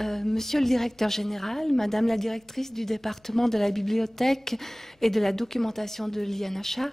Euh, monsieur le directeur général, Madame la directrice du département de la bibliothèque et de la documentation de l'INHA,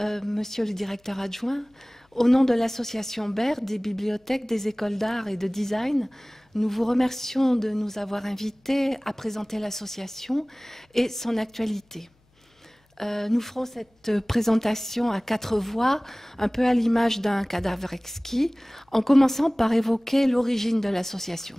euh, Monsieur le directeur adjoint, au nom de l'association BER des bibliothèques, des écoles d'art et de design, nous vous remercions de nous avoir invités à présenter l'association et son actualité. Euh, nous ferons cette présentation à quatre voix, un peu à l'image d'un cadavre exquis, en commençant par évoquer l'origine de l'association.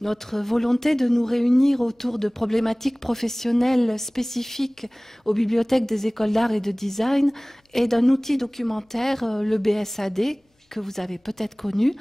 Notre volonté de nous réunir autour de problématiques professionnelles spécifiques aux bibliothèques des écoles d'art et de design est d'un outil documentaire, euh, le BSAD, que vous avez peut-être connu,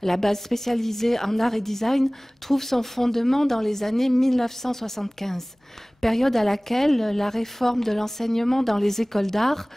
la base spécialisée en art et design, trouve son fondement dans les années 1975, période à laquelle la réforme de l'enseignement dans les écoles d'art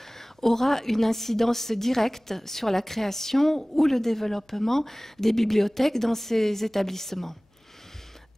aura une incidence directe sur la création ou le développement des bibliothèques dans ces établissements.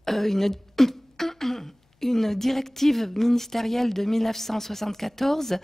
Euh, une, une directive ministérielle de 1974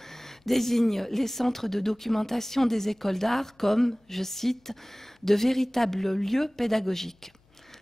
désigne les centres de documentation des écoles d'art comme, je cite, de véritables lieux pédagogiques.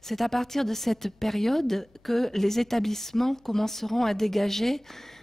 C'est à partir de cette période que les établissements commenceront à dégager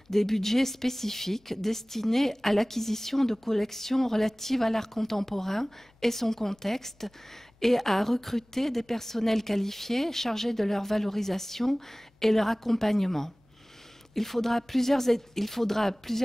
des budgets spécifiques destinés à l'acquisition de collections relatives à l'art contemporain et son contexte et à recruter des personnels qualifiés chargés de leur valorisation et leur accompagnement. Il faudra plusieurs,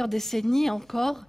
décennies encore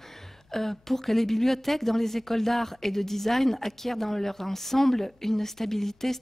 euh, pour que les bibliothèques dans les écoles d'art et de design acquièrent dans leur ensemble une stabilité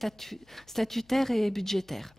statutaire et budgétaire.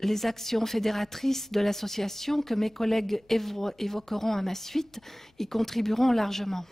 Les actions fédératrices de l'association que mes collègues évoqueront à ma suite y contribueront largement.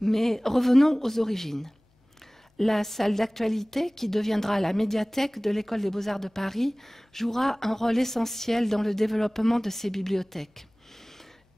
Mais revenons aux origines. La salle d'actualité, qui deviendra la médiathèque de l'École des beaux-arts de Paris, jouera un rôle essentiel dans le développement de ces bibliothèques.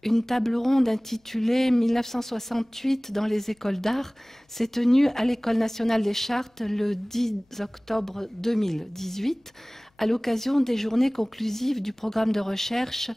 Une table ronde intitulée 1968 dans les écoles d'art s'est tenue à l'École nationale des chartes le 10 octobre 2018 à l'occasion des journées conclusives du programme de recherche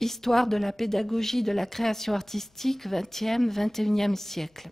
Histoire de la pédagogie de la création artistique 20e, 21e siècle.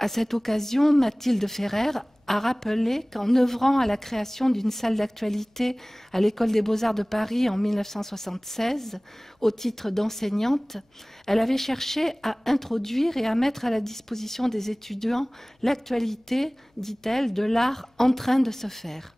À cette occasion, Mathilde Ferrer a rappelé qu'en œuvrant à la création d'une salle d'actualité à l'École des beaux-arts de Paris en 1976, au titre d'enseignante, elle avait cherché à introduire et à mettre à la disposition des étudiants l'actualité, dit-elle, de l'art en train de se faire.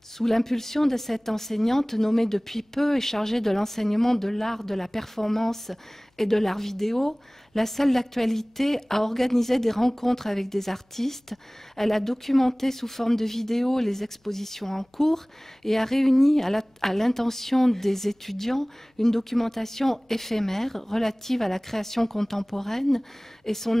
Sous l'impulsion de cette enseignante nommée depuis peu et chargée de l'enseignement de l'art de la performance et de l'art vidéo, la salle d'actualité a organisé des rencontres avec des artistes, elle a documenté sous forme de vidéos les expositions en cours et a réuni à l'intention des étudiants une documentation éphémère relative à la création contemporaine et son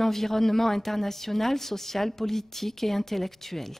environnement international, social, politique et intellectuel.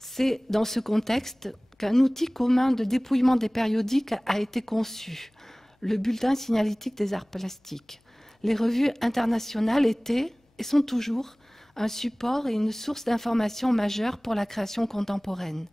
C'est dans ce contexte qu'un outil commun de dépouillement des périodiques a été conçu, le bulletin signalétique des arts plastiques. Les revues internationales étaient et sont toujours un support et une source d'information majeure pour la création contemporaine.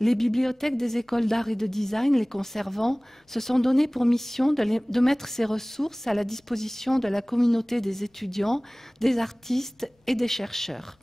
Les bibliothèques des écoles d'art et de design, les conservant, se sont donné pour mission de, de, mettre ces ressources à la disposition de la communauté des étudiants, des artistes et des chercheurs.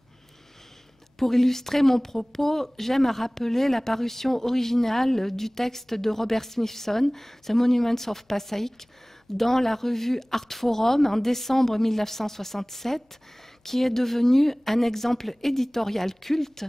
Pour illustrer mon propos, j'aime à rappeler la parution originale du texte de Robert Smithson, The Monuments of Passaic, dans la revue Art Forum en décembre 1967, qui est devenu un exemple éditorial culte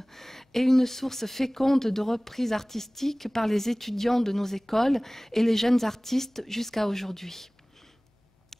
et une source féconde de reprises artistiques par les étudiants de nos écoles et les jeunes artistes jusqu'à aujourd'hui.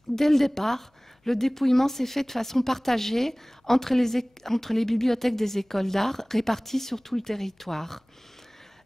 Dès le départ, le dépouillement s'est fait de façon partagée entre les, bibliothèques des écoles d'art réparties sur tout le territoire.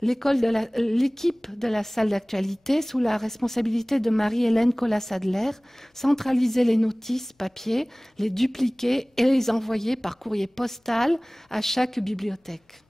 L'équipe de, la salle d'actualité, sous la responsabilité de Marie-Hélène Collas-Adler, centralisait les notices papier, les dupliquait et les envoyait par courrier postal à chaque bibliothèque.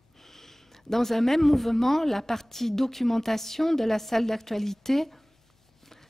Dans un même mouvement, la partie documentation de la salle d'actualité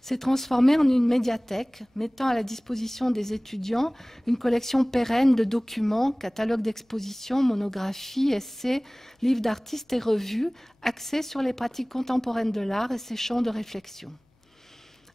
s'est transformé en une médiathèque mettant à la disposition des étudiants une collection pérenne de documents, catalogues d'expositions, monographies, essais, livres d'artistes et revues axés sur les pratiques contemporaines de l'art et ses champs de réflexion.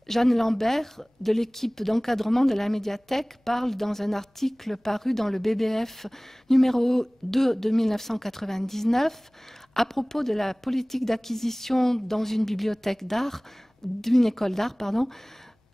Jeanne Lambert, de l'équipe d'encadrement de la médiathèque, parle dans un article paru dans le BBF numéro 2 de 1999 à propos de la politique d'acquisition dans une bibliothèque d'art, d'une école d'art, pardon,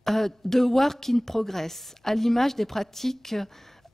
euh, de work in progress, à l'image des pratiques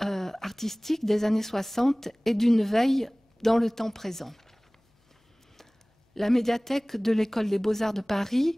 euh, artistiques des années 60 et d'une veille dans le temps présent. La médiathèque de l'École des beaux-arts de Paris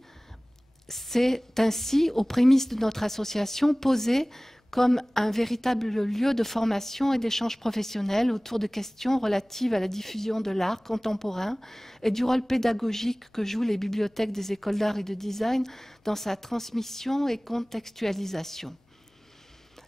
c'est ainsi, aux prémices de notre association, posé comme un véritable lieu de formation et d'échange professionnel autour de questions relatives à la diffusion de l'art contemporain et du rôle pédagogique que jouent les bibliothèques des écoles d'art et de design dans sa transmission et contextualisation.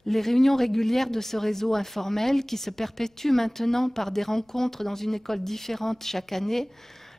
Les réunions régulières de ce réseau informel, qui se perpétue maintenant par des rencontres dans une école différente chaque année,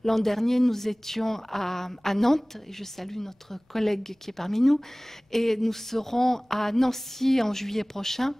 L'an dernier, nous étions à, Nantes, et je salue notre collègue qui est parmi nous, et nous serons à Nancy en juillet prochain.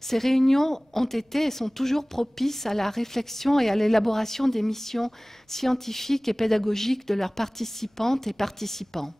Ces réunions ont été et sont toujours propices à la réflexion et à l'élaboration des missions scientifiques et pédagogiques de leurs participantes et participants.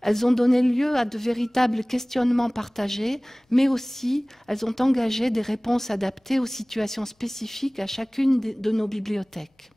Elles ont donné lieu à de véritables questionnements partagés, mais aussi elles ont engagé des réponses adaptées aux situations spécifiques à chacune de nos bibliothèques.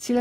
Si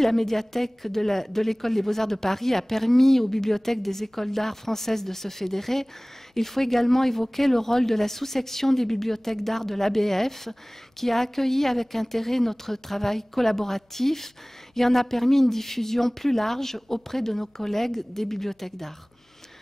la, médiathèque de l'École des beaux-arts de Paris a permis aux bibliothèques des écoles d'art françaises de se fédérer, il faut également évoquer le rôle de la sous-section des bibliothèques d'art de l'ABF, qui a accueilli avec intérêt notre travail collaboratif et en a permis une diffusion plus large auprès de nos collègues des bibliothèques d'art.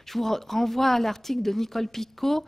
Je vous renvoie à l'article de Nicole Picot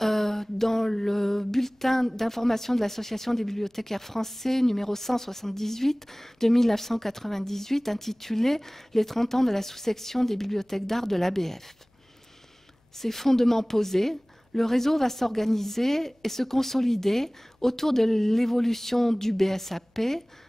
euh, dans le bulletin d'information de l'Association des bibliothécaires français numéro 178 de 1998 intitulé Les 30 ans de la sous-section des bibliothèques d'art de l'ABF. Ces fondements posés, le réseau va s'organiser et se consolider autour de l'évolution du BSAP,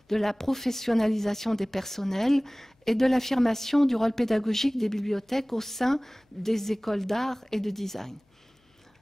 de la professionnalisation des personnels et de l'affirmation du rôle pédagogique des bibliothèques au sein des écoles d'art et de design.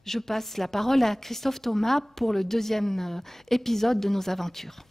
Je passe la parole à Christophe Thomas pour le deuxième euh, épisode de nos aventures.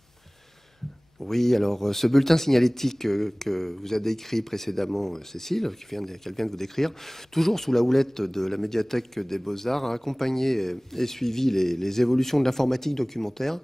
Oui, alors euh, ce bulletin signalétique euh, que vous a décrit précédemment Cécile, qu'elle vient, de vous décrire, toujours sous la houlette de la médiathèque des Beaux-Arts, a accompagné et suivi les, évolutions de l'informatique documentaire,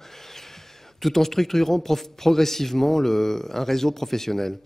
tout en structurant progressivement un réseau professionnel.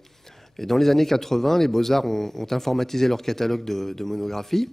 Et dans les années 80, les Beaux-Arts ont, informatisé leur catalogue de monographies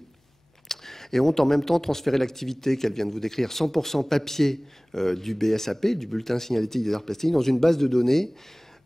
et ont en même temps transféré l'activité qu'elle vient de vous décrire, 100% papier euh, du BSAP, du bulletin signalétique des arts plastiques, dans une base de données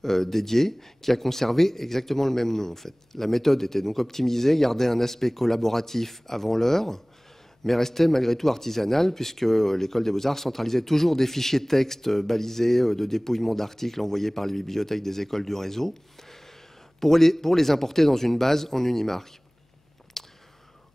euh, dédiée qui a conservé exactement le même nom en fait. La méthode était donc optimisée, gardait un aspect collaboratif avant l'heure, mais restait malgré tout artisanale puisque l'école des beaux-arts centralisait toujours des fichiers texte balisés euh, de dépouillement d'articles envoyés par les bibliothèques des écoles du réseau pour les, pour les importer dans une base en Unimark.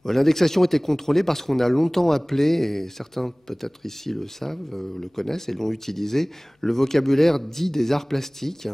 L'indexation était contrôlée parce qu'on a longtemps appelé, et certains peut-être ici le savent, euh, le connaissent et l'ont utilisé, le vocabulaire dit des arts plastiques,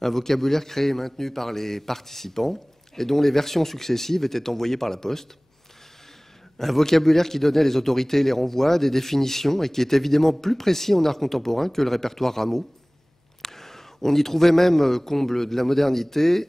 un vocabulaire créé et maintenu par les participants et dont les versions successives étaient envoyées par la poste. Un vocabulaire qui donnait les autorités les renvois, des définitions et qui est évidemment plus précis en art contemporain que le répertoire Rameau. On y trouvait même, euh, comble de la modernité,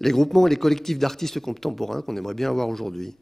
les groupements et les collectifs d'artistes contemporains qu'on aimerait bien avoir aujourd'hui.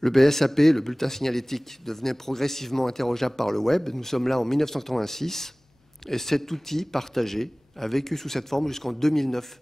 Le BSAP, le bulletin signalétique, devenait progressivement interrogeable par le web. Nous sommes là en 1986 et cet outil partagé a vécu sous cette forme jusqu'en 2009.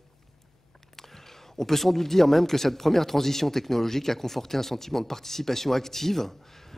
On peut sans doute dire même que cette première transition technologique a conforté un sentiment de participation active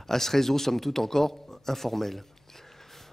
à ce réseau, somme toute encore informel.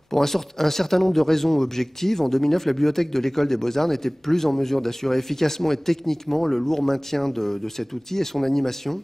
Pour un, certain nombre de raisons objectives, en 2009, la bibliothèque de l'École des Beaux-Arts n'était plus en mesure d'assurer efficacement et techniquement le lourd maintien de, cet outil et son animation,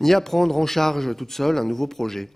ni à prendre en charge toute seule un nouveau projet.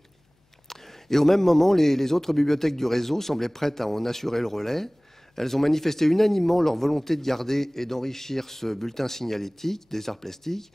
Et au même moment, les, autres bibliothèques du réseau semblaient prêtes à en assurer le relais. Elles ont manifesté unanimement leur volonté de garder et d'enrichir ce bulletin signalétique des arts plastiques.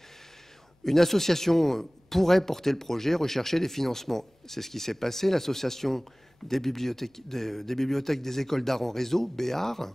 Une association pourrait porter le projet, rechercher des financements. C'est ce qui s'est passé. L'association des bibliothèques des, écoles d'art en réseau, BAR,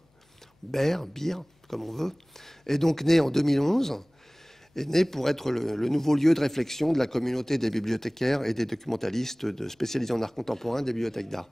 BER, BIR, comme on veut, est donc né en 2011, est né pour être le, nouveau lieu de réflexion de la communauté des bibliothécaires et des documentalistes spécialisés en art contemporain des bibliothèques d'art.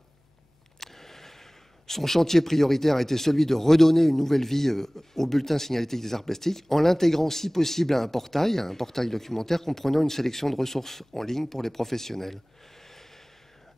Son chantier prioritaire a été celui de redonner une nouvelle vie euh, au bulletin signalétique des arts plastiques en l'intégrant si possible à un portail, un portail documentaire comprenant une sélection de ressources en ligne pour les professionnels.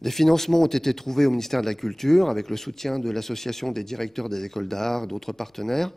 Des financements ont été trouvés au ministère de la Culture avec le soutien de l'Association des directeurs des écoles d'art, d'autres partenaires.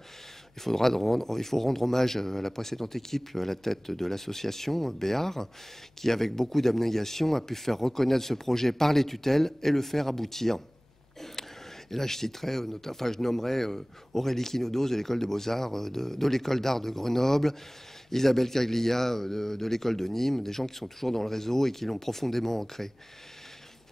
Il, faut rendre hommage à la précédente équipe à la tête de l'association Béar, qui, avec beaucoup d'abnégation, a pu faire reconnaître ce projet par les tutelles et le faire aboutir. Et là, je citerai, euh, enfin, nommerai euh, Aurélie Quinodos de l'école de beaux-arts, euh, de, l'école d'art de Grenoble, Isabelle Caglia de, l'école de Nîmes, des gens qui sont toujours dans le réseau et qui l'ont profondément ancré.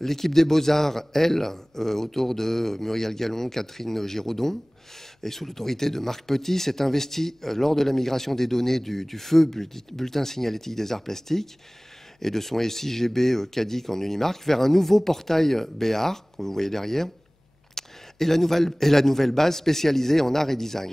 L'équipe des Beaux-Arts, elle, autour de Muriel Gallon, Catherine Giraudon, et sous l'autorité de Marc Petit, s'est investie lors de la migration des données du, feu bulletin signalétique des arts plastiques et de son SIGB CADIC en Unimark vers un nouveau portail BAR, que vous voyez derrière, et la nouvelle, et la nouvelle base spécialisée en art et design.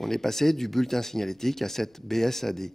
On est passé du bulletin signalétique à cette BSAD,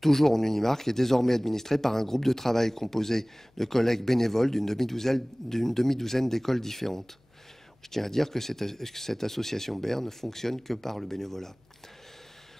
toujours en Unimark et désormais administrée par un groupe de travail composé de collègues bénévoles d'une demi-douzaine d'écoles différentes. Je tiens à dire que cette, association BER ne fonctionne que par le bénévolat.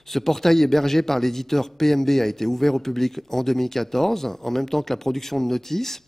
Ce portail hébergé par l'éditeur PMB a été ouvert au public en 2014, en même temps que la production de notices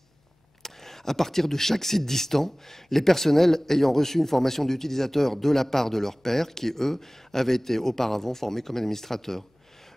à partir de chaque site distant, les personnels ayant reçu une formation d'utilisateur de la part de leurs pairs, qui, eux, avaient été auparavant formés comme administrateurs.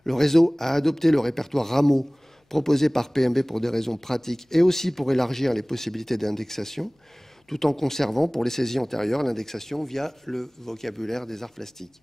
Le réseau a adopté le répertoire Rameau proposé par PMB pour des raisons pratiques et aussi pour élargir les possibilités d'indexation, tout en conservant pour les saisies antérieures l'indexation via le vocabulaire des arts plastiques.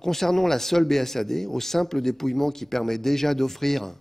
Concernant la seule BSAD, au simple dépouillement qui permet déjà d'offrir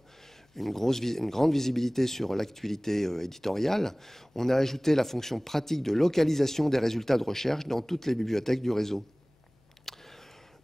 une grande visibilité sur l'actualité euh, éditoriale, on a ajouté la fonction pratique de localisation des résultats de recherche dans toutes les bibliothèques du réseau.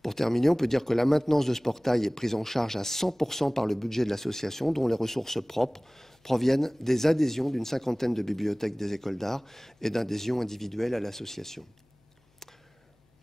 Pour terminer, on peut dire que la maintenance de ce portail est prise en charge à 100% par le budget de l'association, dont les ressources propres proviennent des adhésions d'une cinquantaine de bibliothèques des écoles d'art et d'adhésions individuelles à l'association.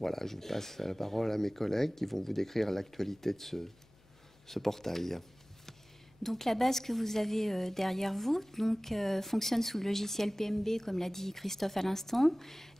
Voilà, je passe la parole à mes collègues qui vont vous décrire l'actualité de ce, ce portail. Donc la base que vous avez euh, derrière vous euh, fonctionne sous le logiciel PMB, comme l'a dit Christophe à l'instant.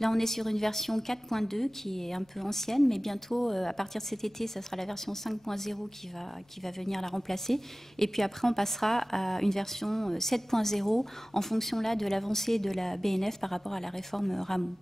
Là, on est sur une version 4.2 qui est un peu ancienne, mais bientôt, euh, à partir de cet été, ça sera la version 5.0 qui va, qui va venir la remplacer. Et puis après, on passera à une version 7.0 en fonction là, de l'avancée de la BNF par rapport à la réforme Ramon.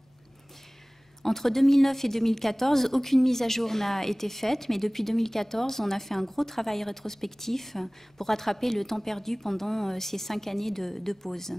Entre 2009 et 2014, aucune mise à jour n'a été faite, mais depuis 2014, on a fait un gros travail rétrospectif pour rattraper le temps perdu pendant euh, ces cinq années de, pause.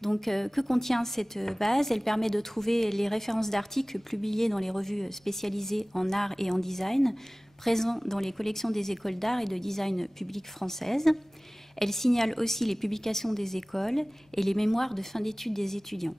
Donc, euh, que contient cette base? Elle permet de trouver les références d'articles publiés dans les revues spécialisées en art et en design, présents dans les collections des écoles d'art et de design publiques françaises. Elle signale aussi les publications des écoles et les mémoires de fin d'études des étudiants.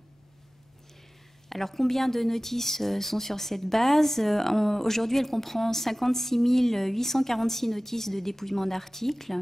Alors combien de notices euh, sont sur cette base? Euh, Aujourd'hui, elle comprend 56 846 notices de dépouillement d'articles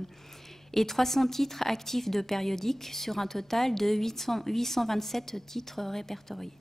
et 300 titres actifs de périodiques sur un total de 827 titres répertoriés.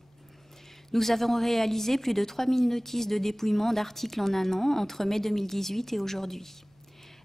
Nous avons réalisé plus de 3000 notices de dépouillement d'articles en un an entre mai 2018 et aujourd'hui.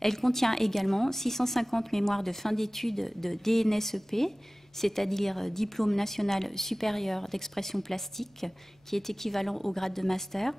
Elle contient également 650 mémoires de fin d'études de DNSEP, c'est-à-dire euh, diplôme national supérieur d'expression plastique, qui est équivalent au grade de master,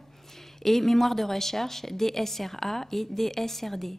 et mémoire de recherche DSRA et DSRD.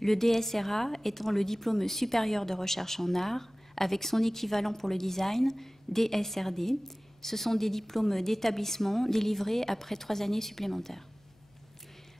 Le DSRA étant le diplôme supérieur de recherche en art, avec son équivalent pour le design, DSRD. Ce sont des diplômes d'établissement délivrés après trois années supplémentaires.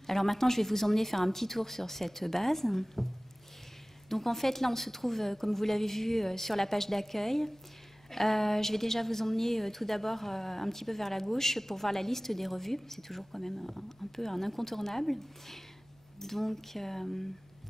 Alors maintenant, je vais vous emmener faire un petit tour sur cette base. Donc en fait, là, on se trouve, euh, comme vous l'avez vu, euh, sur la page d'accueil. Euh, je vais déjà vous emmener tout d'abord un petit peu vers la gauche pour voir la liste des revues. C'est toujours quand même un, peu un incontournable. Donc,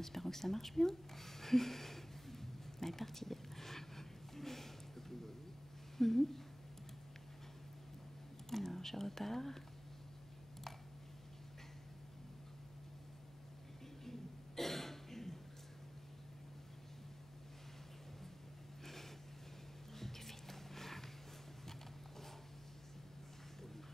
espérons que ça marche bien. Partie. Mhm. Alors, je repars.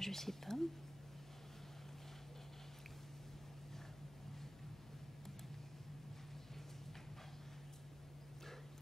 je sais pas.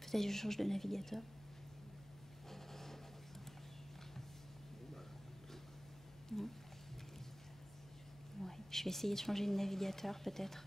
Peut-être je change de navigateur. Ouais, je vais essayer de changer de navigateur peut-être.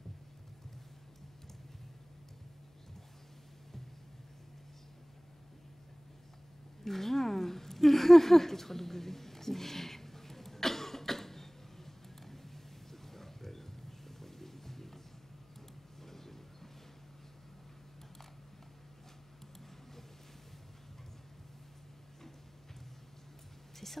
C'est ça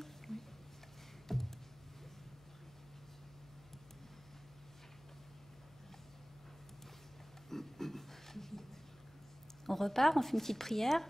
On repart, on fait une petite prière.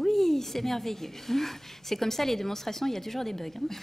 Oui, c'est merveilleux. C'est comme ça les démonstrations, il y a toujours des bugs. Hein.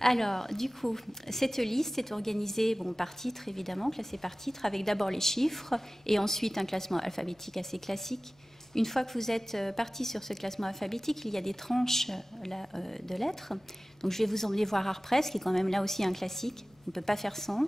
Alors, du coup, cette liste est organisée bon, par titre, évidemment, classée par titre, avec d'abord les chiffres et ensuite un classement alphabétique assez classique. Une fois que vous êtes euh, parti sur ce classement alphabétique, il y a des tranches euh, euh, de lettres. Donc, je vais vous emmener voir Artpress, qui est quand même là aussi un classique. On ne peut pas faire sans.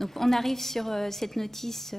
Donc, on arrive sur cette notice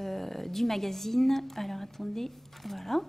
du magazine. Alors, attendez, voilà.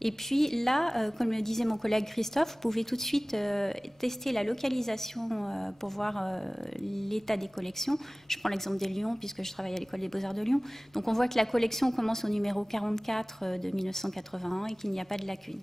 Et puis là, euh, comme le disait mon collègue Christophe, vous pouvez tout de suite euh, tester la localisation euh, pour voir l'état des collections. Je prends l'exemple des Lyon, puisque je travaille à l'école des beaux-arts de Lyon. Donc on voit que la collection commence au numéro 44 de 1981 et qu'il n'y a pas de lacune.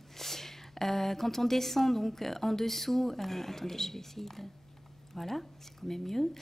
quand on descend donc en dessous, attendez, je vais essayer de... Voilà, c'est quand même mieux.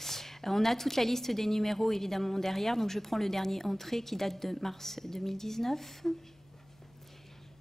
on a toute la liste des numéros évidemment derrière. Donc je prends le dernier entrée qui date de mars 2019.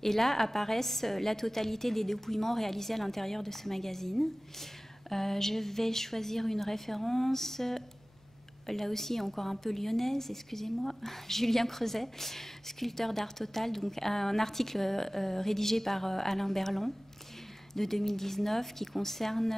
Et là apparaissent euh, la totalité des dépouillements réalisés à l'intérieur de ce magazine. Euh, je vais choisir une référence, là aussi encore un peu lyonnaise, excusez-moi, Julien Creuset, sculpteur d'art total, donc un article euh, rédigé par Alain Berlon de 2019 qui concerne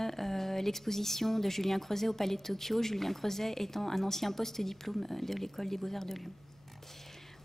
l'exposition de Julien Creuset au Palais de Tokyo, Julien Creuset étant un ancien post-diplôme de l'école des beaux-arts de Lyon.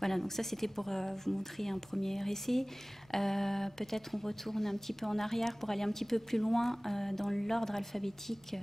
Voilà, donc ça c'était pour euh, vous montrer un premier essai. Euh, peut-être on retourne un petit peu en arrière pour aller un petit peu plus loin euh, dans l'ordre alphabétique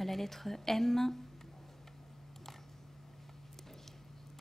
à la lettre M.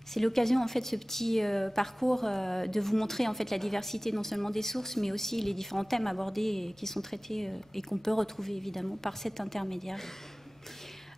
C'est l'occasion en fait ce petit parcours de vous montrer en fait la diversité non seulement des sources mais aussi les différents thèmes abordés et qui sont traités et qu'on peut retrouver évidemment par cet intermédiaire.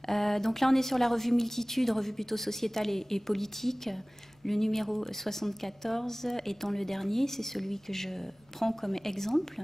donc là on est sur la revue Multitude, revue plutôt sociétale et politique. Le numéro 74 étant le dernier, c'est celui que je prends comme exemple.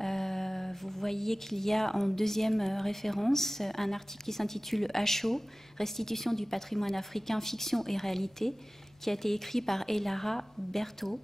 Euh, vous voyez qu'il y a en deuxième référence un article qui s'intitule HO, Restitution du patrimoine africain, fiction et réalité, qui a été écrit par Elara Berthaud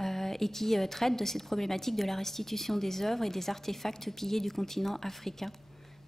euh, et qui euh, traite de cette problématique de la restitution des œuvres et des artefacts pillés du continent africain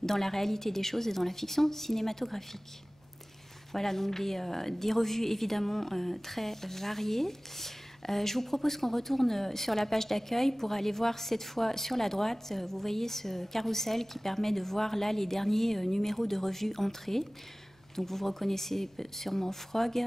dans la réalité des choses et dans la fiction cinématographique. Voilà, donc des, euh, revues évidemment euh, très variées. Euh, je vous propose qu'on retourne sur la page d'accueil pour aller voir cette fois sur la droite, vous voyez ce carrousel qui permet de voir là les derniers numéros de revues entrées. Donc vous reconnaissez sûrement Frog.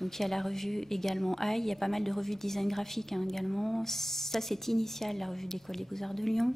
Donc il y a la revue également AI, il y a pas mal de revues de design graphique hein, également. Ça c'est Initial, la revue d'école des beaux-arts de Lyon.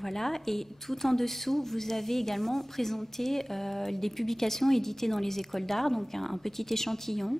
Voilà, et tout en dessous, vous avez également présenté euh, des publications éditées dans les écoles d'art, donc un, petit échantillon.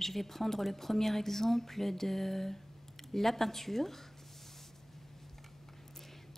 Je vais prendre le premier exemple de la peinture.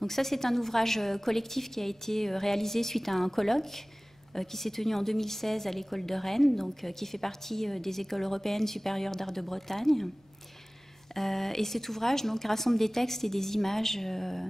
Donc ça, c'est un ouvrage euh, collectif qui a été euh, réalisé suite à un colloque qui s'est tenu en 2016 à l'école de Rennes, donc qui fait partie des écoles européennes supérieures d'art de Bretagne. Euh, et cet ouvrage rassemble des textes et des images euh,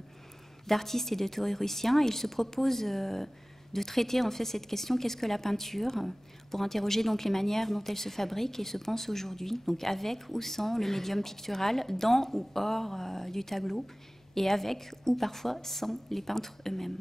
d'artistes et de théoriciens. il se propose euh, de traiter cette question qu'est-ce que la peinture pour interroger les manières dont elle se fabrique et se pense aujourd'hui, donc avec ou sans le médium pictural, dans ou hors du tableau, et avec ou parfois sans les peintres eux-mêmes.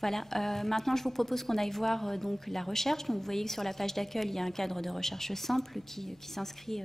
Voilà. maintenant, je vous propose qu'on aille voir la recherche. Vous voyez que sur la page d'accueil, il y a un cadre de recherche simple qui s'inscrit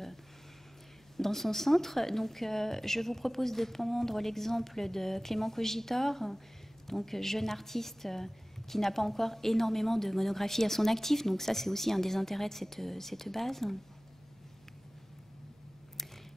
dans son centre. Donc, euh, je vous propose de prendre l'exemple de Clément Cogitor, donc jeune artiste euh, qui n'a pas encore énormément de monographie à son actif. Donc, ça, c'est aussi un des intérêts de cette, cette, base.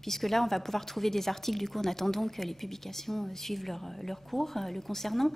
Puisque là, on va pouvoir trouver des articles du coup en attendant que les publications suivent leur, leur cours le concernant.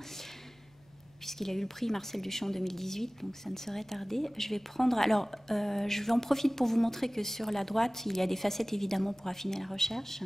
Puisqu'il a eu le prix Marcel Duchamp 2018, donc ça ne serait tardé. Je vais prendre. Alors, euh, je en profiter pour vous montrer que sur la droite, il y a des facettes évidemment pour affiner la recherche.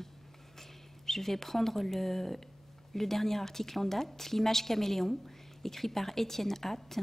Je vais prendre le, le dernier article en date, l'image caméléon, écrit par Étienne Hatt,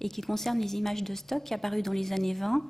et qui concerne les images de stock apparues dans les années 20,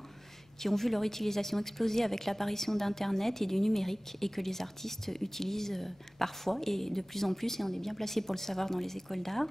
qui ont vu leur utilisation exploser avec l'apparition d'Internet et du numérique, et que les artistes utilisent euh, parfois, et de plus en plus, et on est bien placé pour le savoir dans les écoles d'art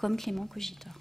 comme Clément Cogitor.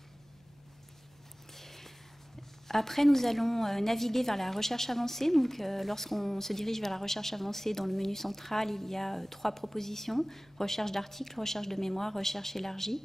Après, nous allons euh, naviguer vers la recherche avancée. Donc, euh, lorsqu'on se dirige vers la recherche avancée, dans le menu central, il y a euh, trois propositions recherche d'articles, recherche de mémoire, recherche élargie.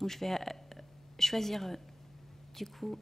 Donc, je vais choisir du coup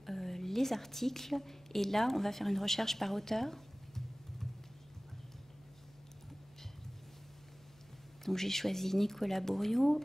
les articles. Et là, on va faire une recherche par auteur. Donc, j'ai choisi Nicolas Bourriot.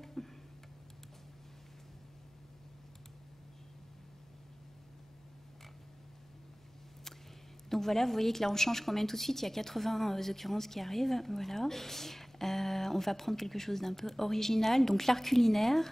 Donc voilà, vous voyez que là on change quand même tout de suite, il y a 80 euh, occurrences qui arrivent. Voilà. Euh, on va prendre quelque chose d'un peu original. Donc l'art culinaire,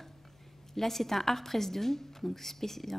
là c'est un art presse 2, donc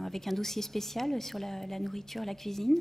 avec un dossier spécial sur la, nourriture, la cuisine.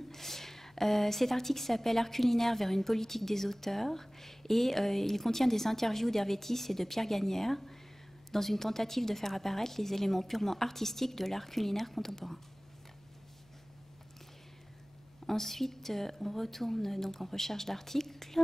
Euh, cet article s'appelle Art culinaire vers une politique des auteurs et il contient des interviews d'Hervétis et de Pierre Gagnère dans une tentative de faire apparaître les éléments purement artistiques de l'art culinaire contemporain. Ensuite, euh, on retourne donc en recherche d'articles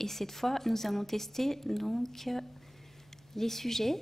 et cette fois, nous allons tester donc euh, les sujets.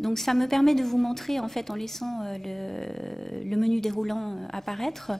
Donc ça me permet de vous montrer, en fait, en laissant euh, le, menu déroulant apparaître,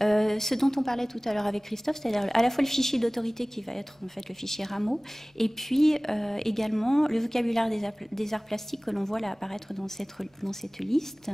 ce dont on parlait tout à l'heure avec Christophe, c'est-à-dire à la fois le fichier d'autorité qui va être en fait le fichier rameau, et puis également le vocabulaire des, arts plastiques que l'on voit là apparaître dans cette, dans cette liste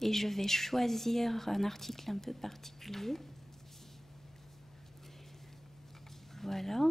et je vais choisir un article un peu particulier. Voilà.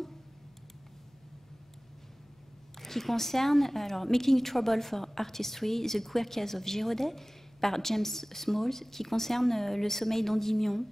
Qui concerne alors Making Trouble for Artistry, The Queer Case of Giraudet par James Smalls, qui concerne euh, le sommeil d'Endymion,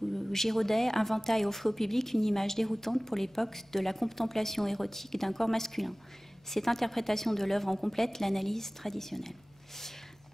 où Giraudet inventa et offrit au public une image déroutante pour l'époque de la contemplation érotique d'un corps masculin. Cette interprétation de l'œuvre en complète l'analyse traditionnelle.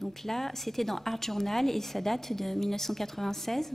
Donc là, c'était dans Art Journal et ça date de 1996.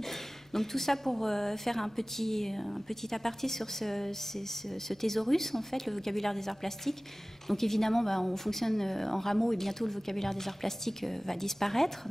Donc tout ça pour euh, faire un petit, un petit aparté sur ce, thésaurus, en fait, le vocabulaire des arts plastiques. Donc évidemment, bah, on fonctionne euh, en rameau et bientôt le vocabulaire des arts plastiques euh, va disparaître.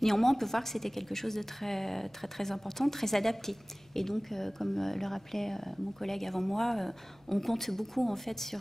Néanmoins, on peut voir que c'était quelque chose de très, très, très important, très adapté. Et donc, comme le rappelait mon collègue avant moi, on compte beaucoup en fait sur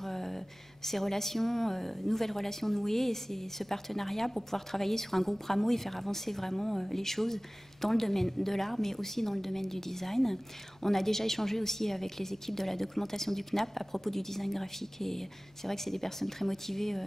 ces relations, nouvelles relations nouées et ce partenariat pour pouvoir travailler sur un groupe rameau et faire avancer vraiment les choses dans le domaine de l'art, mais aussi dans le domaine du design. On a déjà échangé aussi avec les équipes de la documentation du CNAP à propos du design graphique, et c'est vrai que c'est des personnes très motivées euh,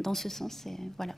dans ce sens. Et voilà.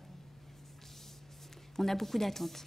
On a beaucoup d'attentes.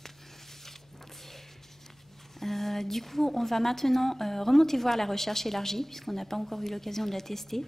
Euh, du coup, on va maintenant euh, remonter voir la recherche élargie, puisqu'on n'a pas encore eu l'occasion de la tester.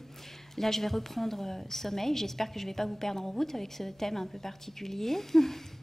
Là, je vais reprendre sommeil. J'espère que je ne vais pas vous perdre en route avec ce thème un peu particulier.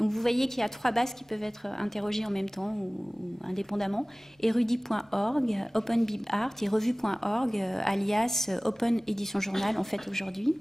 Donc vous voyez qu'il y a trois bases qui peuvent être interrogées en même temps ou, indépendamment. Erudit.org, OpenBibArt et Revue.org, euh, alias euh, Open Edition Journal en fait aujourd'hui.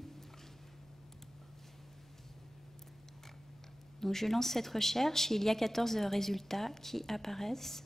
Je lance cette recherche et il y a 14 résultats qui apparaissent.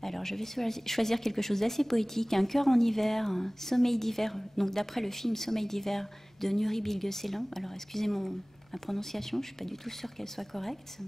Alors je vais choisir quelque chose d'assez poétique, un cœur en hiver, un sommeil d'hiver, donc d'après le film Sommeil d'hiver de Nuri Bilge Ceylan. Alors excusez mon, prononciation, je ne suis pas du tout sûre qu'elle soit correcte.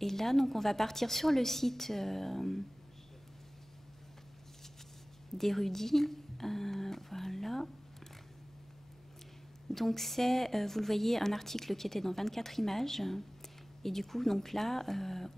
Et là, donc, on va partir sur le site euh, d'Érudit. Euh, voilà. Donc, c'est, euh, vous le voyez, un article qui était dans 24 images. Et du coup, donc là,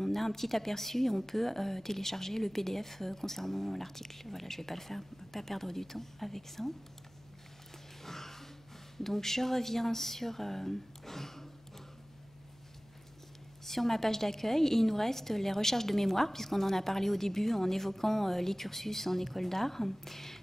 on a un petit aperçu et on peut télécharger le PDF concernant l'article. Voilà, je ne vais pas le faire, pas perdre du temps avec ça. Donc je reviens sur, euh, sur ma page d'accueil il nous reste les recherches de mémoire puisqu'on en a parlé au début en évoquant euh, les cursus en école d'art.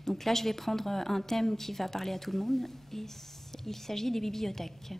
Donc là je vais prendre un thème qui va parler à tout le monde et il s'agit des bibliothèques.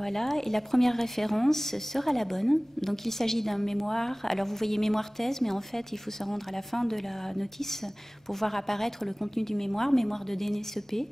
Voilà, et la première référence sera la bonne. Donc il s'agit d'un mémoire. Alors vous voyez mémoire thèse, mais en fait il faut se rendre à la fin de la notice pour voir apparaître le contenu du mémoire, mémoire de DNSEP.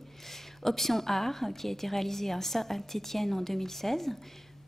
Option art, qui a été réalisée à Saint-Étienne en 2016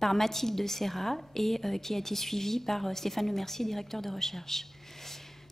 par Mathilde Serra et euh, qui a été suivie par euh, Stéphane Lemercier, directeur de recherche.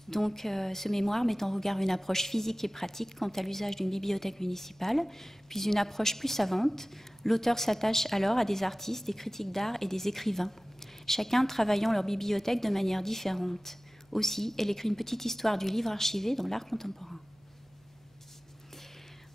Donc, euh, ce mémoire met en regard une approche physique et pratique quant à l'usage d'une bibliothèque municipale, puis une approche plus savante. L'auteur s'attache alors à des artistes, des critiques d'art et des écrivains, chacun travaillant leur bibliothèque de manière différente. Aussi, elle écrit une petite histoire du livre archivé dans l'art contemporain.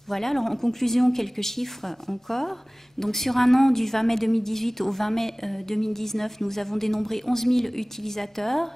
Voilà, alors en conclusion, quelques chiffres encore. Donc sur un an, du 20 mai 2018 au 20 mai 2019, euh, nous avons dénombré 11 000 utilisateurs,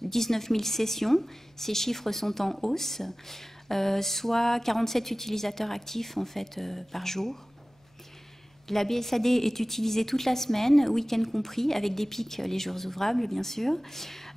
19 000 sessions. Ces chiffres sont en hausse, euh, soit 47 utilisateurs actifs en fait euh, par jour. La BSAD est utilisée toute la semaine, week-end compris, avec des pics les jours ouvrables, bien sûr.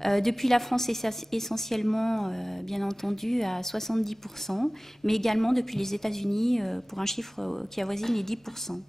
Euh, depuis la France, essentiellement, euh, bien entendu, à 70%, mais également depuis les États-Unis, euh, pour un chiffre qui avoisine les 10%.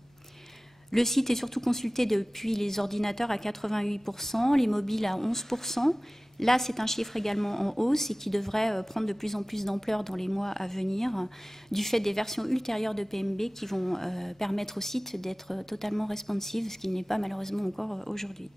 Le site est surtout consulté depuis les ordinateurs à 88%, les mobiles à 11%, Là, c'est un chiffre également en hausse et qui devrait euh, prendre de plus en plus d'ampleur dans les mois à venir, du fait des versions ultérieures de PMB qui vont euh, permettre au site d'être totalement responsive, ce qui n'est pas malheureusement encore euh, aujourd'hui.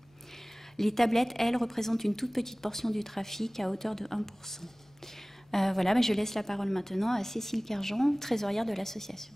Les tablettes, elles, représentent une toute petite portion du trafic à hauteur de 1%. voilà, mais je laisse la parole maintenant à Cécile Kerjean, trésorière de l'association.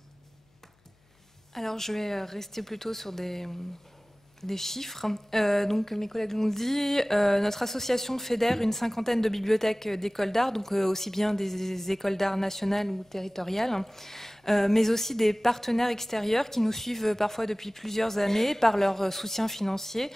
Alors, je vais rester plutôt sur des, des chiffres. Euh, donc mes collègues l'ont dit, euh, notre association fédère une cinquantaine de bibliothèques d'écoles d'art, donc euh, aussi bien des, écoles d'art nationales ou territoriales, mais aussi des partenaires extérieurs qui nous suivent parfois depuis plusieurs années par leur soutien financier,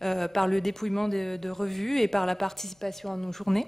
par le dépouillement de, de, revues et par la participation à nos journées.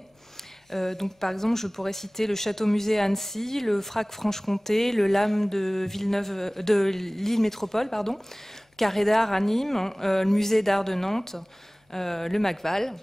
donc, par exemple, je pourrais citer le Château-Musée Annecy, le FRAC Franche-Comté, le LAM de Villeneuve, de Lille Métropole, pardon, Carré d'art à Nîmes, euh, le musée d'art de Nantes, euh, le MACVAL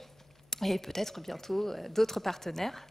et peut-être bientôt euh, d'autres partenaires.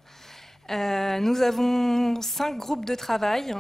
nous avons cinq groupes de travail,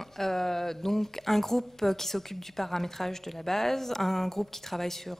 donc un groupe qui s'occupe du paramétrage de la base, un groupe qui travaille sur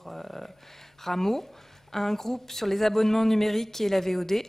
Rameau, un groupe sur les abonnements numériques et la VOD,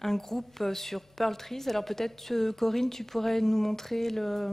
un groupe sur Pearl Trees. Alors peut-être Corinne, tu pourrais nous montrer le,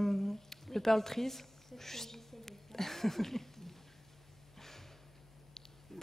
le Pearl Trees?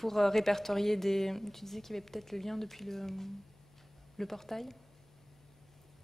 pour euh, répertorier des. Tu disais qu'il y avait peut-être le lien depuis le, le portail?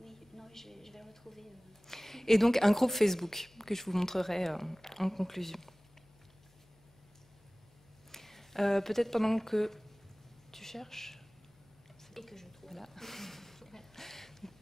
Oui, non, je, vais retrouver. Euh. Et donc un groupe Facebook que je vous montrerai euh, en conclusion. peut-être pendant que tu cherches? Et que je trouve. Voilà.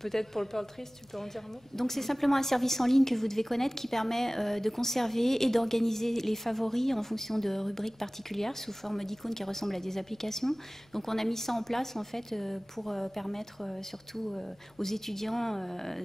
Peut-être pour le Pearl tu peux en dire un mot? Donc c'est simplement un service en ligne que vous devez connaître qui permet euh, de conserver et d'organiser les favoris en fonction de rubriques particulières sous forme d'icônes qui ressemblent à des applications. Donc on a mis ça en place en fait euh, pour euh, permettre surtout aux étudiants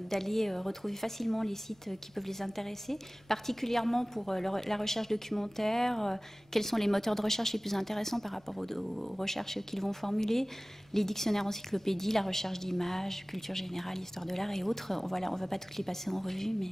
d'aller retrouver facilement les sites qui peuvent les intéresser, particulièrement pour la recherche documentaire, quels sont les moteurs de recherche les plus intéressants par rapport aux recherches qu'ils vont formuler, les dictionnaires encyclopédies, la recherche d'images, culture générale, histoire de l'art et autres. Voilà, on ne va pas toutes les passer en revue, mais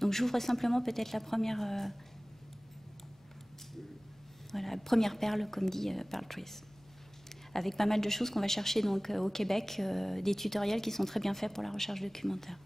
donc j'ouvre simplement peut-être la première, euh, voilà, première perle, comme dit euh, Pearl Trees, avec pas mal de choses qu'on va chercher donc euh, au Québec, des tutoriels qui sont très bien faits pour la recherche documentaire.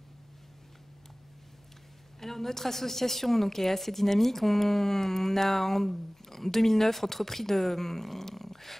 Alors notre association donc, est assez dynamique. On a en 2009 entrepris de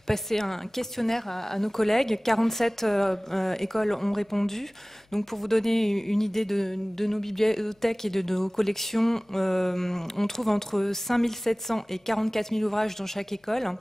passer un questionnaire à, nos collègues. 47 euh, euh, écoles ont répondu. Donc pour vous donner une idée de, nos bibliothèques et de, nos collections, euh, on trouve entre 5700 et 44 000 ouvrages dans chaque école.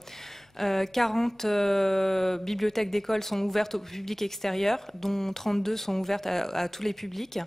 40 bibliothèques d'école sont ouvertes au public extérieur, dont 32 sont ouvertes à, tous les publics.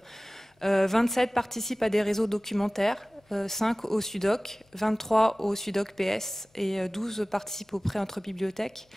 27 participent à des réseaux documentaires 5 euh, au SUDOC, 23 au SUDOC PS et 12 euh, participent au prêt entre bibliothèques.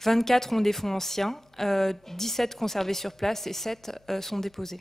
24 ont des fonds anciens, 17 euh, conservés sur place et 7 sont déposés.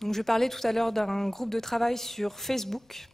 Donc, je parlais tout à l'heure d'un groupe de travail sur Facebook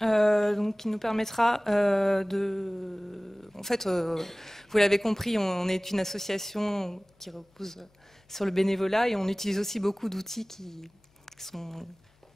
donc, qui nous permettra de... En fait, vous l'avez compris, on, est une association qui repose sur le bénévolat et on utilise aussi beaucoup d'outils qui sont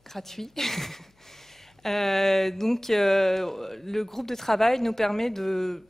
gratuit. donc, le groupe de travail nous permet de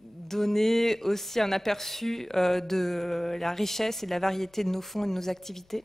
donner aussi un aperçu de la richesse et de la variété de nos fonds et de nos activités.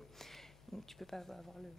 Donc, tu peux pas avoir le.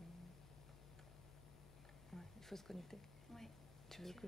il faut se connecter. Ouais. Tu veux que,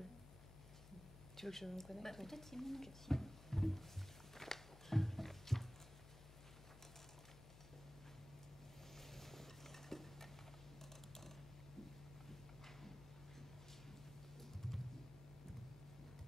tu veux que je me connecte Bah, Peut-être Simon. Ok. Simon.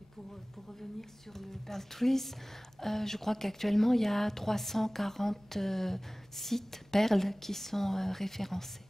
Et pour, pour sur le Pearl Trees, euh, je crois qu'actuellement il y a 340 euh, sites perles qui sont euh, référencés.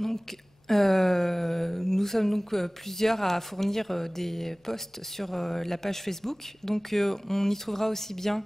Donc, euh, nous sommes donc euh, plusieurs à fournir euh, des posts sur la page Facebook. Donc, on y trouvera aussi bien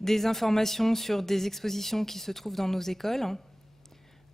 des informations sur des expositions qui se trouvent dans nos écoles,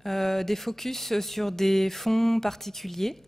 des focus sur des fonds particuliers,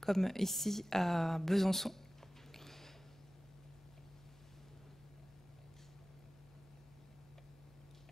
comme ici à Besançon.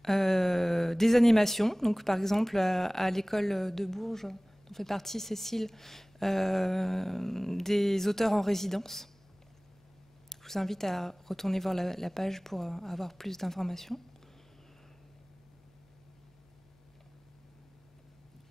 Des animations, donc par exemple à, l'école de Bourges, dont fait partie Cécile, euh, des auteurs en résidence. Je vous invite à retourner voir la, page pour euh, avoir plus d'informations.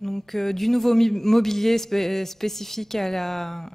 Donc euh, du nouveau mobilier spé- spécifique à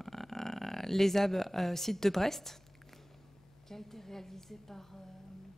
l'ESAB euh, site de Brest. Qui a été réalisé par, euh,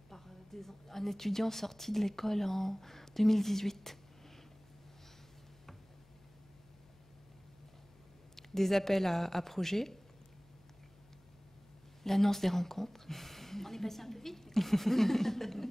par, euh, des en- un étudiant sorti de l'école en 2018. des appels à, à projets. L'annonce des rencontres. On est passé un peu vite.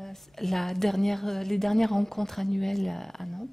Euh, la dernière, euh, les dernières rencontres annuelles à, Nantes.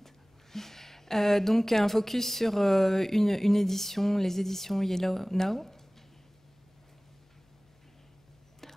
Euh, donc un focus sur euh, une, une édition, les éditions Yellow Now.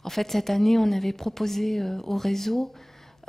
En fait, cette année, on avait proposé euh, au réseau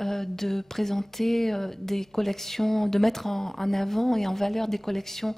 euh, de présenter euh, des collections, de mettre en, en avant et en valeur des collections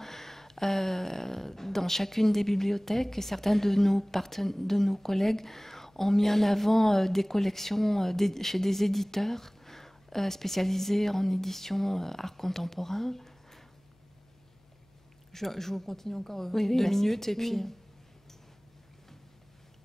dans chacune des bibliothèques. Et certains de nos, de nos collègues ont mis en avant des collections chez des éditeurs spécialisés en édition art contemporain. Je, je vous continue encore Oui, deux minutes et puis Oui.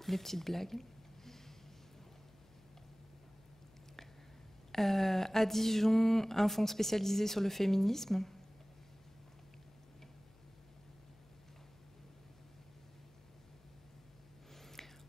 les petites blagues. Euh, à Dijon, un fonds spécialisé sur le féminisme.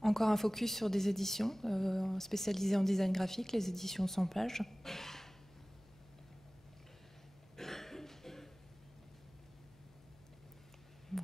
Encore un focus sur des éditions euh, spécialisées en design graphique, les éditions sans page.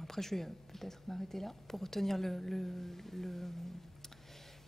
Après, je vais euh, peut-être m'arrêter là pour retenir le, le- le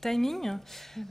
timing.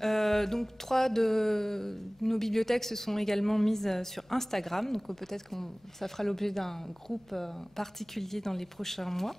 Euh, donc, trois de nos bibliothèques se sont également mises euh, sur Instagram. Donc, euh, peut-être que ça fera l'objet d'un groupe particulier dans les prochains mois.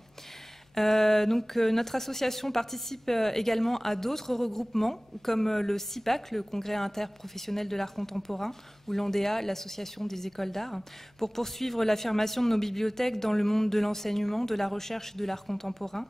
Euh, donc, euh, notre association participe euh, également à d'autres regroupements, comme le CIPAC, le Congrès interprofessionnel de l'art contemporain, ou l'ANDEA, l'Association des écoles d'art, pour poursuivre l'affirmation de nos bibliothèques dans le monde de l'enseignement, de la recherche et de l'art contemporain.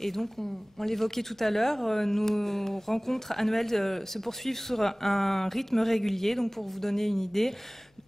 Et donc, on, l'évoquait tout à l'heure, euh, nos rencontres annuelles euh, se poursuivent sur un rythme régulier. Donc, pour vous donner une idée,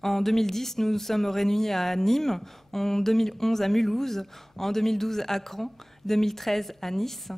en 2010, nous nous sommes réunis à Nîmes, en 2011 à Mulhouse, en 2012 à Caen, 2013 à Nice,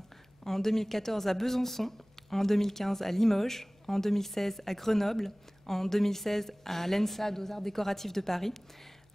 en 2014 à Besançon, en 2015 à Limoges, en 2016 à Grenoble, en 2016 à l'ENSA aux Arts décoratifs de Paris,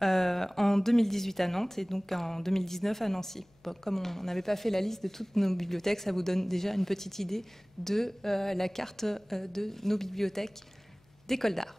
euh, en 2018 à Nantes et donc en 2019 à Nancy. Comme on n'avait pas fait la liste de toutes nos bibliothèques, ça vous donne déjà une petite idée de euh, la carte euh, de nos bibliothèques d'école d'art.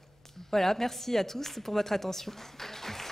Voilà, merci à tous pour votre attention. Merci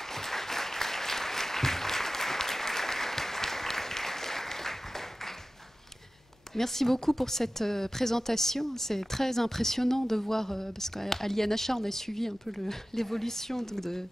beaucoup pour cette euh, présentation. C'est très impressionnant de voir, euh, parce qu'à l'INHA, on a suivi un peu l'évolution de,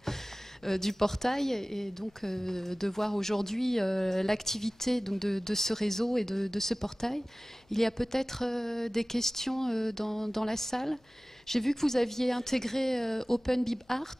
du portail et donc de voir aujourd'hui l'activité de, ce réseau et de, ce portail. Il y a peut-être des questions dans, la salle. J'ai vu que vous aviez intégré Open Bib Art.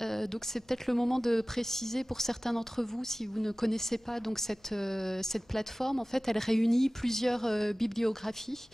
Euh, donc c'est peut-être le moment de préciser pour certains d'entre vous, si vous ne connaissez pas donc cette, euh, cette plateforme, en fait, elle réunit plusieurs euh, bibliographies.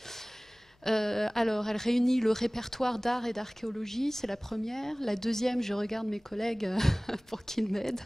alors, elle réunit le répertoire d'art et d'archéologie, c'est la première. La deuxième, je regarde mes collègues pour qu'ils m'aident,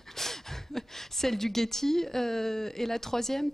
celle du Getty. et la troisième,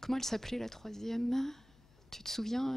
comment elle s'appelait la troisième? Tu te souviens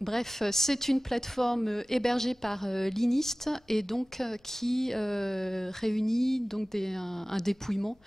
Bref, c'est une plateforme euh, hébergée par euh, l'INIST et donc euh, qui réunit donc un, dépouillement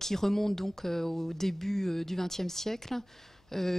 qui remonte donc au début du XXe siècle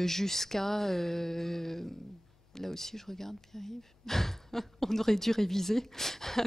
jusqu'à là aussi je regarde Pierre-Yves. On aurait dû réviser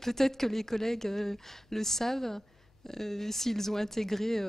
peut-être que les collègues le savent s'ils ont intégré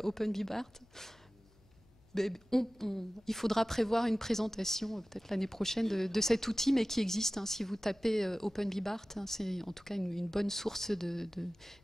OpenBibart il faudra prévoir une présentation euh, peut-être l'année prochaine de, cet outil, mais qui existe. Hein. si vous tapez euh, OpenBibart, hein, c'est en tout cas une, bonne source de,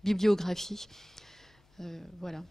bibliographie. Euh, voilà.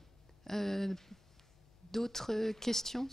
D'autres questions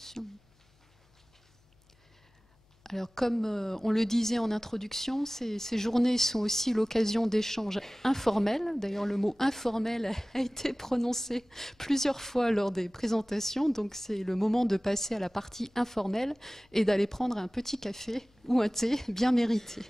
alors, comme euh, on le disait en introduction, ces, journées sont aussi l'occasion d'échanges informels. D'ailleurs, le mot informel a été prononcé plusieurs fois lors des présentations. Donc, c'est le moment de passer à la partie informelle et d'aller prendre un petit café ou un thé bien mérité.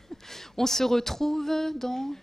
On se retrouve dans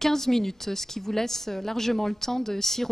15 minutes, ce qui vous laisse largement le temps de s'y